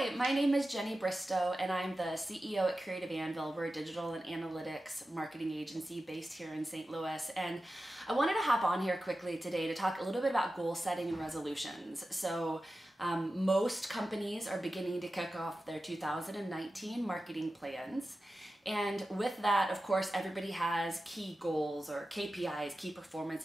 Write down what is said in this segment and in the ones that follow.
Hi, my name is Jenny Bristow, and I'm the CEO at Creative Anvil. We're a digital and analytics marketing agency based here in St. Louis. And I wanted to hop on here quickly today to talk a little bit about goal setting and resolutions. So, um, most companies are beginning to kick off their 2019 marketing plans. And with that, of course, everybody has key goals or KPIs, key performance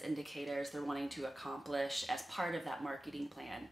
indicators they're wanting to accomplish as part of that marketing plan.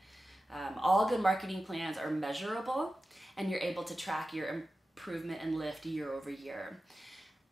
Um, all good marketing plans are measurable and you're able to track your improvement and lift year over year.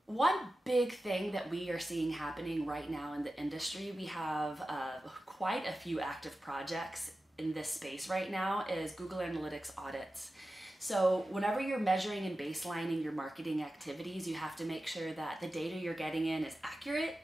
One big thing that we are seeing happening right now in the industry, we have uh, quite a few active projects in this space right now, is Google Analytics audits. So, whenever you're measuring and baselining your marketing activities, you have to make sure that the data you're getting in is accurate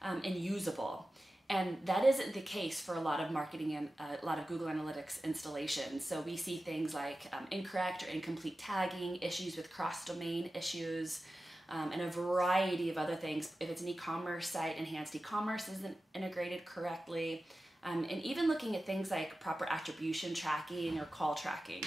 um, and usable. And that isn't the case for a lot of marketing and uh, a lot of Google Analytics installations. So we see things like um, incorrect or incomplete tagging, issues with cross domain issues, um, and a variety of other things. If it's an e commerce site, enhanced e commerce isn't integrated correctly. Um, and even looking at things like proper attribution tracking or call tracking.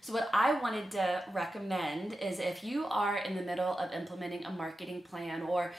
So, what I wanted to recommend is if you are in the middle of implementing a marketing plan, or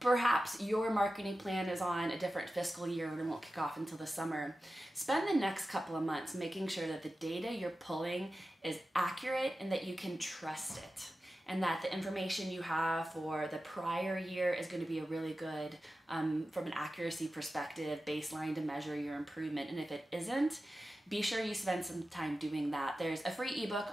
perhaps your marketing plan is on a different fiscal year and it won't kick off until the summer, spend the next couple of months making sure that the data you're pulling is accurate and that you can trust it. And that the information you have for the prior year is going to be a really good, um, from an accuracy perspective, baseline to measure your improvement. And if it isn't, be sure you spend some time doing that. There's a free ebook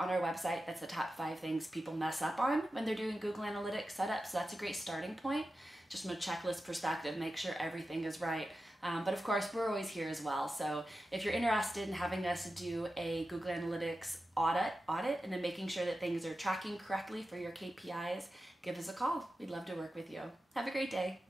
on our website that's the top five things people mess up on when they're doing Google Analytics setup. So that's a great starting point. Just from a checklist perspective, make sure everything is right. Um, but of course, we're always here as well. So if you're interested in having us do a Google Analytics audit, audit, and then making sure that things are tracking correctly for your KPIs, give us a call. We'd love to work with you. Have a great day.